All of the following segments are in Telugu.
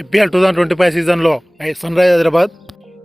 IPL two thousand twenty five సీజన్లో సన్ రైజ్ హైదరాబాద్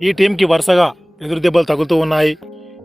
ఈ టీంకి వరుసగా ఎదురు దెబ్బలు తగులుతూ ఉన్నాయి.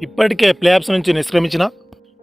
ఇప్పటికే ప్లేఆఫ్స్ నుంచి నిష్క్రమించిన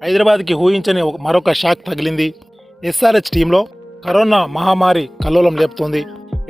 హైదరాబాద్కి ఊహించని మరొక షాక్ తగిలింది. ఎస్ఆర్హెచ్ టీంలో కరోనా మహమ్మారి కల్లోలం లేపుతోంది.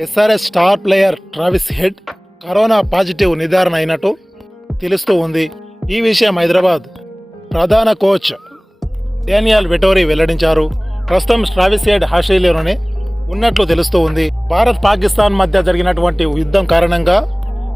SRS star player Travis Head corona positive నిర్ధారణ అయినట్టు తెలుస్తూ ఉంది. ఈ విషయం హైదరాబాద్ ప్రధాన కోచ్ డేనియల్ వెటోరీ వెల్లడించారు. ప్రస్తుతం ట్రావిస్ హెడ్ ఆస్ట్రేలియాలోనే ఉన్నట్లు తెలుస్తూ ఉంది. భారత్ పాకిస్తాన్ మధ్య జరిగినటువంటి యుద్ధం కారణంగా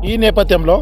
ఈ నేపథ్యంలో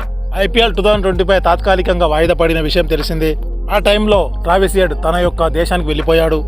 IPL two thousand twenty five తాత్కాలికంగా వాయిదా పడిన విషయం తెలిసింది. ఆ టైంలో ట్రావిస్ హెడ్ తన యొక్క దేశానికి వెళ్ళిపోయాడు.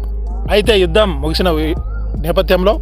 అయితే యుద్ధం ముగిసిన నేపథ్యంలో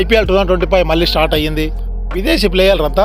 IPL two thousand twenty five మళ్ళీ స్టార్ట్ అయ్యింది. విదేశీ ప్లేయర్లంతా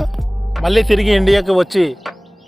మళ్ళీ తిరిగి ఇండియాకి వచ్చి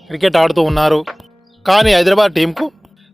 క్రికెట్ ఆడుతూ ఉన్నారు. కానీ హైదరాబాద్ టీంకు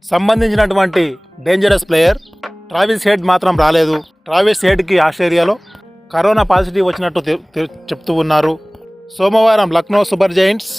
సంబంధించినటువంటి డేంజరస్ ప్లేయర్ ట్రావిస్ హెడ్ మాత్రం రాలేదు. ట్రావిస్ హెడ్కి ఆస్ట్రేలియాలో కరోనా పాజిటివ్ వచ్చినట్టు చెప్తూ ఉన్నారు. సోమవారం Lucknow super giants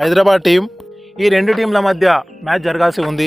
Hyderabad team ఈ రెండు టీంల మధ్య మ్యాచ్ జరగాల్సి ఉంది.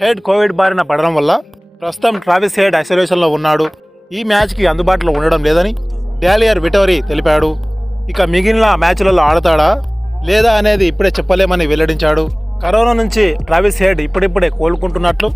హెడ్ కోవిడ్ బారిన పడడం వల్ల ప్రస్తుతం ట్రావిస్ హెడ్ ఐసోలేషన్లో ఉన్నాడు. ఈ మ్యాచ్కి అందుబాటులో ఉండడం లేదని డాలియర్ విటోరీ తెలిపాడు. ఇక మిగిలిన మ్యాచ్లలో ఆడతాడా లేదా అనేది ఇప్పుడే చెప్పలేమని వెల్లడించాడు. కరోనా నుంచి ట్రావిస్ హెడ్ ఇప్పుడిప్పుడే కోలుకుంటున్నట్లు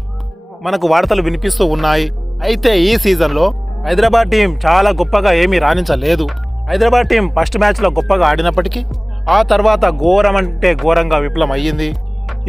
మనకు వార్తలు వినిపిస్తూ ఉన్నాయి. అయితే ఈ సీజన్లో హైదరాబాద్ టీం చాలా గొప్పగా ఏమీ రాణించలేదు. హైదరాబాద్ టీం ఫస్ట్ మ్యాచ్లో గొప్పగా ఆడినప్పటికీ ఆ తర్వాత ఘోరం అంటే ఘోరంగా విఫలం అయ్యింది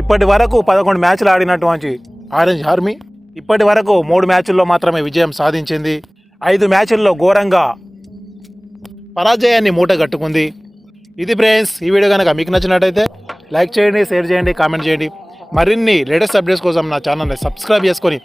ఇప్పటి వరకు పదకొండు మ్యాచ్లు ఆడినటువంటి ఆరెంజ్ ఆర్మీ ఇప్పటి వరకు మూడు మ్యాచ్ల్లో మాత్రమే విజయం సాధించింది. ఐదు మ్యాచ్ల్లో ఘోరంగా పరాజయాన్ని మూట కట్టుకుంది ఇది ఫ్రెండ్స్ ఈ వీడియో కనుక మీకు నచ్చినట్టయితే లైక్ చేయండి షేర్ చేయండి కామెంట్ చేయండి. మరిన్ని లేటెస్ట్ అప్డేట్స్ కోసం నా ఛానల్ని సబ్స్క్రైబ్ చేసుకొని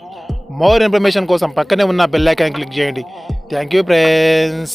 మోర్ ఇన్ఫర్మేషన్ కోసం పక్కనే ఉన్న బెల్ ఐకాన్ క్లిక్ చేయండి. Thank you friends